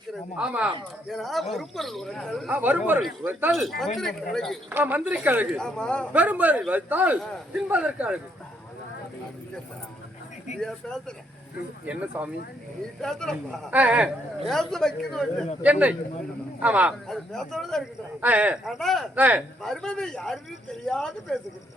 தோற்றமளிக்கிறது ஆமா ஏன்னா வரும்பொருள் உரைத்தல் வரும்பொருள் வைத்தால் மந்திரிக்கு அழகு பெரும்பொருள் வைத்தால் தின்பதற்கு அழகு. நீ பேசுற என்ன வைக்கணும் என்னை? ஆமா.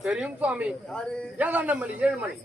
தெரியும் சுவாமி ஏதாண்டமல்லி ஏழுமலை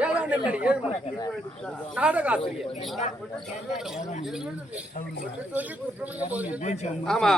ஏதாண்டமல்லி ஏழுமலை நாடக ஆசிரியர் ஒன்று சொல்லி குற்றமில்லை போது. ஆமா.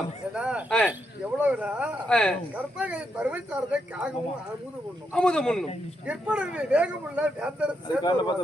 எவ்வளவுனா கற்பகை பருவை சார்ந்த காகமும் அமுது அமுதம் உண்ணும் விற்பனை வேகமுள்ள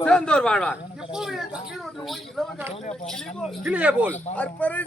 வேந்தர சேர்ந்தோர் வாழ்வார் கிளியே போல். அற்பரை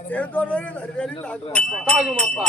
தாகும் அப்பா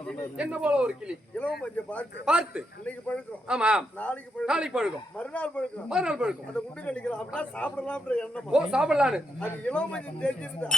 கிளி என்ன போல ஒரு கிளி? இலவம் கொஞ்சம் பார்க்க பார்த்து. இன்னைக்கு பழுக்கும் ஆமா நாளைக்கு நாளைக்கு பழுக்கும். மறுநாள் பழுக்கும். மறுநாள் பழுக்கும் அந்த குண்டு கடிக்கலாம் அப்படின்னா சாப்பிடலாம்ன்ற எண்ணம் ஓ சாப்பிடலான்னு. அது இலவம் கொஞ்சம் தெரிஞ்சிருந்தா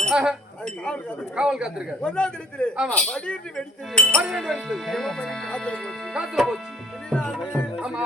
காவல் காத்து காவல் காத்திருக்காரு. ஒன்னாம் தினத்திலே ஆமா. திடீர்னு வெடித்தது. கொஞ்சம் காத்துல போச்சு. ஆமா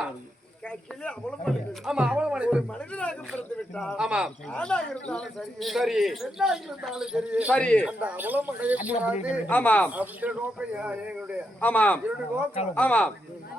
க- கிளி அவ்வளவு பண்ணுது ஆமா அவ்வளவு ஒரு மனிதனாக பிறந்து விட்டால் ஆமா. ஆணாக இருந்தாலும் சரி சரி. பெண்ணாக இருந்தாலும் சரி சரி. அந்த அவலம் அடையக்கூடாது ஆமா. அப்படின்ற நோக்கம் எங்களுடைய ஆமா. என்னுடைய நோக்கம். ஆமா.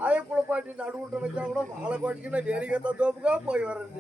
ஆய குளப்பாட்டி நடுவுட்டு வச்சா கூட மாலை பாட்டிக்கு வேணிகத்த தோப்புக்கா போய் வரேன்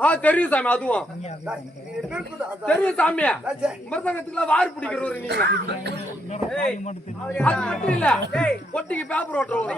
ஆ தெரியும் சாமி அதுவும். தெரியும் சாமியா நான் சே- மருதகத்துக்குலாம் வார் பிடிக்கிறவரு நீங்க. அது மட்டும் இல்ல பொட்டிக்கு பேப்பர் ஓட்டுறவரு.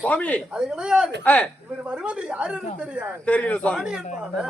சுவாமி. அது கிடையாது. ஏ, இவர் வருவது யாருன்னு தெரியாது. தெரியல சுவாமி.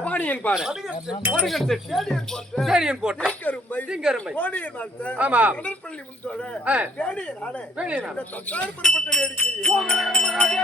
பாணியன் பாடு. செட்டி, முருகன் செட்டி. சேடியன் போட்டு. சிங்கருமை ஆமா. கடற்பள்ளி முன்தோட, ஆ. வேணியன் ஆட, வேணியன் ஆட. இந்த தொட்டார் புறப்பட்ட வேடிக்கை.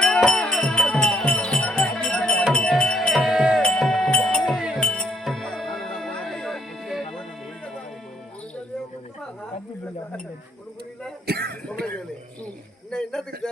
என்னத்துக்கு?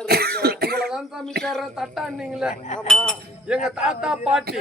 உங்களதான் சாமி தேர்ற தட்டான்னீங்களே ஆமா எங்க தாத்தா பாட்டி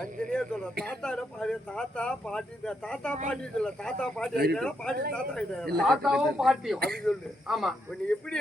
அஞ்சலியே சொல்றேன் தாத்தா பாரு தாத்தா பாட்டி தாத்தா பாட்டி இல்ல தாத்தா பாட்டி பாட்டி தாத்தா தாத்தாவும் பாட்டியும். அது சொல்லு. ஆமா. நீ எப்படி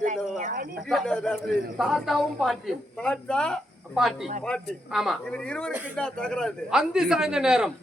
தெரியல. தாத்தாவும் பாட்டியும். தாத்தா பாட்டி. பாட்டி. ஆமா. இவர் இருவருக்கு தகராது அந்தி சாய்ந்த நேரம்.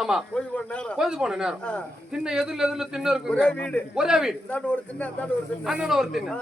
ஆமா. பொழுது போன நேரம். திண்ண எதிரில் எதிரில திண்ண ஒரே இருக்கு வீடு. ஒரே வீடு. ஒரு இந்தாண்டு ஒரு சின்ன அண்ணன் ஒரு திண்ண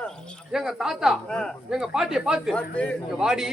எங்க தாத்தா எங்க பாட்டிய பார்த்து இங்க வாடி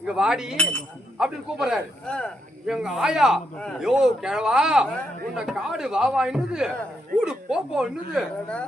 இங்க வாடி அப்படின்னு கூப்பிடுறாரு. எங்க ஆயா யோ கிழவா உன்னை காடு வாவா என்னது? கூடு போப்போ என்னது?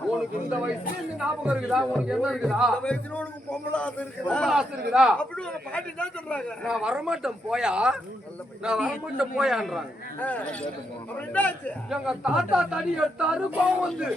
உனக்கு இந்த வயசுல இந்த ஞாபகம் இருக்குதா? உனக்கு என்ன இருக்குதா? இந்த வயசுல உனக்கு பொம்பளை ஆசை இருக்குதா? ஆசை இருக்குதா? அப்படி பாட்டி என்ன சொல்றாங்க? நான் வரமாட்டேன் போயா. நான் வரமாட்டேன் போயான்றாங்க. எங்க தாத்தா தடி எடுத்தாரு கோவம் வந்து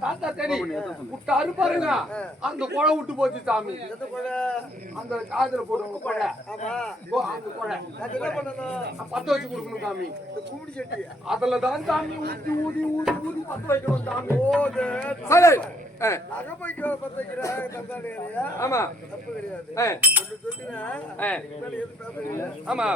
தாத்தா தடி. விட்டாரு பாருங்க. அந்த குழை விட்டு போச்சு சாமி. அந்த காதுல போட்டு குழை அந்த குழை அது என்ன பண்ணணும்? பத்த வச்சு கொடுக்கணும் சாமி. இந்த கூடி செட்டி அதுல தான் சாமி ஊத்தி ஊதி ஊதி ஊதி பத்த வைக்கணும் சாமி. சரி. ஆமா. தப்பு கிடையாது. ஆமா.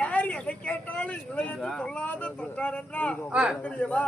யார் எதை கேட்டாலும் இல்லை என்று சொல்லாத தட்டார் என்றால் தெரியுமா?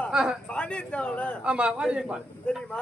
பாண்டியன் தேவல ஆமா வாடியன் பாடு தெரியுமா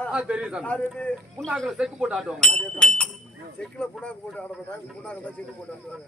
முன்னாக்களை செக்கு போட்டு ஆட்டுவாங்க. செக்குல புண்ணாக்கு போட்டு ஆட மாட்டாங்க புண்ணாக்கு தான் செக்கு போட்டு ஆடுவாங்க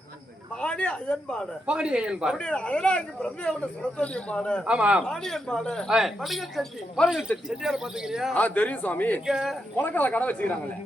மாடி அயன் பாட பாடியன் பாடு அப்படியே அயனாங்க பிரம்மேவன சரஸ்வதி பாட ஆமா பாண்டியன் பாட ஆ. மணிகன் செட்டி பாருங்க செட்டி செட்டியார பாத்துக்கிறியா ஆ தெரியும் சுவாமி இங்க முளக்கால கடை வச்சுக்கிறாங்களே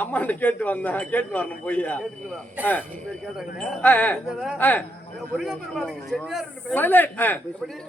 அம்மாண்ட கேட்டு வந்தேன் கேட்டு வரணும் போய்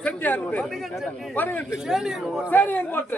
செட்டியார் போட்டேன் ஆ, தேடியன் போட்ட.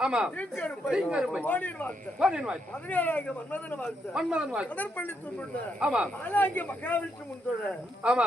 ஆமா. ஆமா. ஆமா.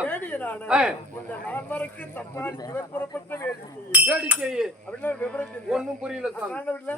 தப்பாடி இவர் புறப்பட்ட வேடிக்கை வேடிக்கை அப்படின்னா விவரம் தெரியும் ஒண்ணும் புரியல சாமி. காணவில்லை